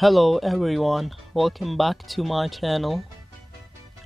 Hello everyone, welcome back to my channel.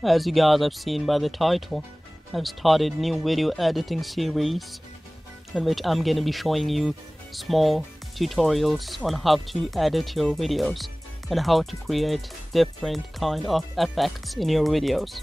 As you guys have seen by the title, I've started new video editing series in which I'm going to be showing you small tutorials on how to edit your videos and how to create different kind of effects in your videos.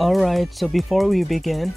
Alright, so before we begin,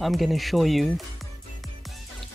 I'm gonna show you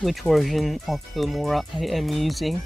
which version of Filmora I am using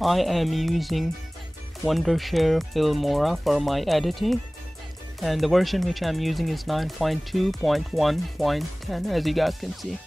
I am using Wondershare Filmora for my editing and the version which I'm using is 9.2.1.10 as you guys can see.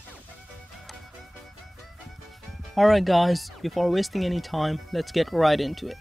Alright guys, before wasting any time, let's get right into it.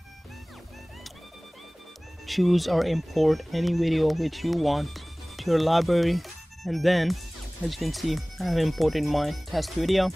Choose or import any video which you want to your library and then as you can see I have imported my test video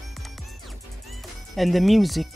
and the music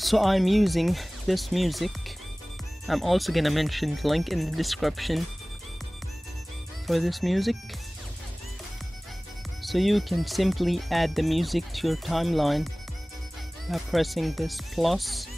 so I'm using this music. I'm also gonna mention the link in the description for this music. So you can simply add the music to your timeline by pressing this plus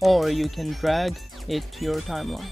or you can drag it to your timeline.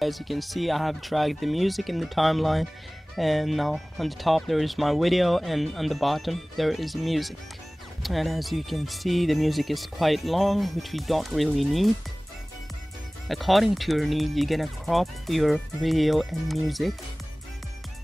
As you can see I have dragged the music in the timeline and now on the top there is my video and on the bottom there is music. And as you can see the music is quite long which we don't really need. According to your need you're gonna crop your video and music.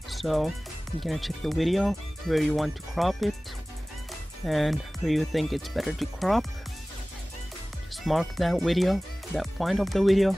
So you're gonna check the video where you want to crop it and where you think it's better to crop. Just mark that video that point of the video.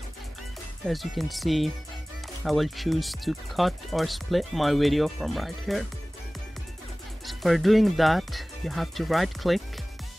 As you can see I will choose to cut or split my video from right here. So for doing that you have to right click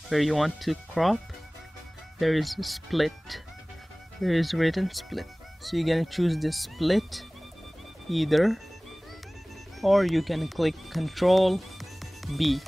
where you want to crop. There is split. There is written split. So you're gonna choose the split either or you can click control B.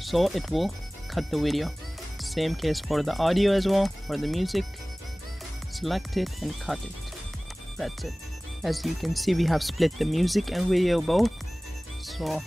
So it will cut the video. Same case for the audio as well for the music. Select it and cut it that's it. As you can see we have split the music and video both. So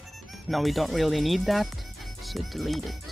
now we don't really need that. So delete it.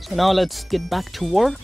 So now let's get back to work.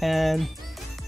And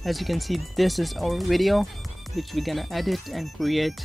as you can see this is our video which we're gonna edit and create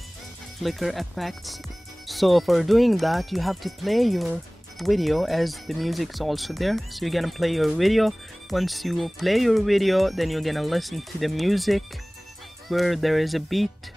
flicker effects. So for doing that you have to play your video as the music is also there. So you're gonna play your video. Once you play your video then you're gonna listen to the music where there is a beat.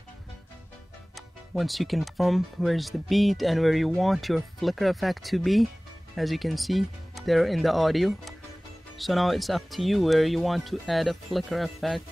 Once you confirm where's the beat and where you want your flicker effect to be as you can see there in the audio. So now it's up to you where you want to add a flicker effect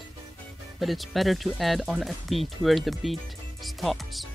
but it's better to add on a beat where the beat stops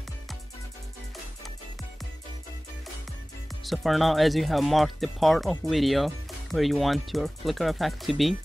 so for now as you have marked the part of video where you want your flicker effect to be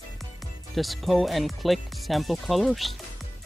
just go and click sample colors.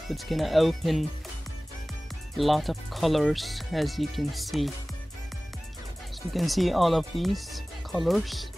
It's gonna open a lot of colors as you can see. So you can see all of these colors.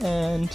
And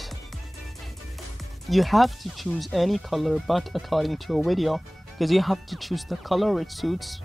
you have to choose any color but according to your video because you have to choose the color which suits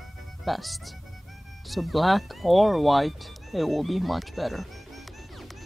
best. So black or white it will be much better.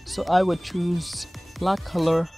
So I would choose black color.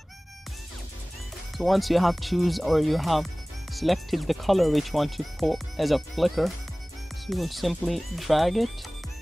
So once you have choose or you have selected the color which you want to put as a flicker so you will simply drag it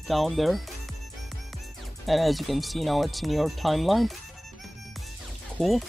down there. And as you can see now it's in your timeline. Cool.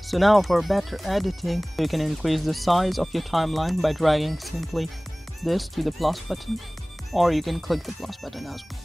So now for better editing you can increase the size of your timeline by dragging simply this to the plus button or you can click the plus button as well.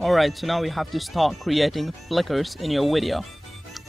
Alright, so now we have to start creating flickers in your video.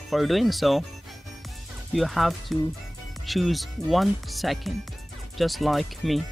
For doing so, you have to choose one second, just like me.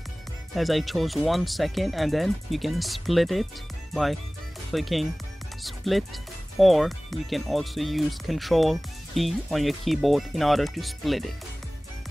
As I chose one second and then you can split it by clicking split or you can also use control B on your keyboard in order to split it.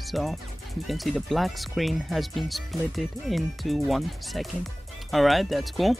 So you can see the black screen has been splitted into one second. Alright that's cool.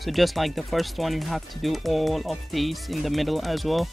So just like the first one you have to do all of these in the middle as well.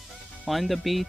Find the beat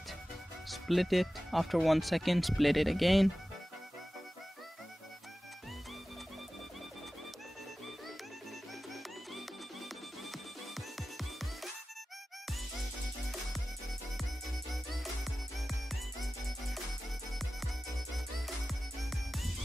split it. After one second split it again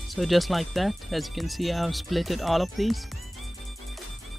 so just like that as you can see I have splitted all of these.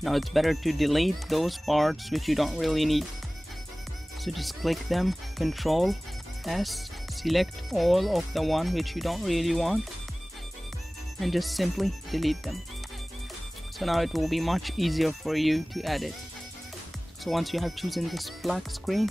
Now it's better to delete those parts which you don't really need. So just click them control S select all of the one which you don't really want and just simply delete them. So now it will be much easier for you to edit. So once you have chosen this black screen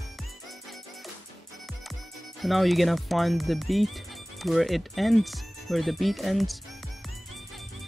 so now you're gonna find the beat where it ends where the beat ends.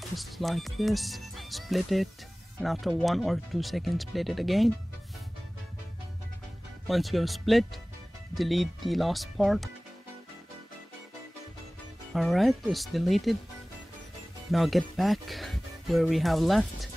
Just like this. Split it. And after one or two seconds split it again. Once you have split delete the last part. Alright it's deleted. Now get back where we have left.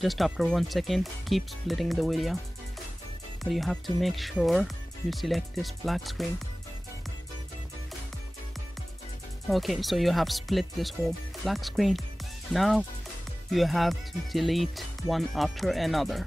Just after one second keep splitting the video. But you have to make sure you select this black screen okay so you have split this whole black screen. Now you have to delete one after another.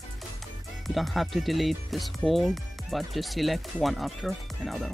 You don't have to delete this whole but just select one after another.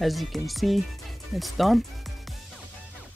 As you can see it's done.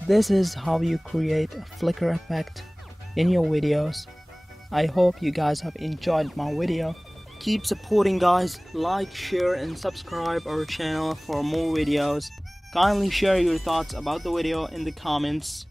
This is how you create a flicker effect in your videos. I hope you guys have enjoyed my video. Keep supporting guys. Like share and subscribe our channel for more videos Kindly share your thoughts about the video in the comments.